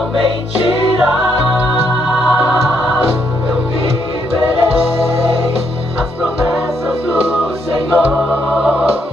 não mentirá. Eu viverei as promessas do Senhor.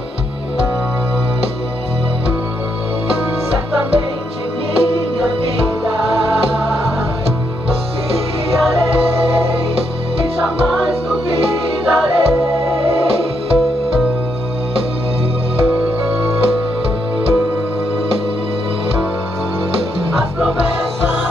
as promessas.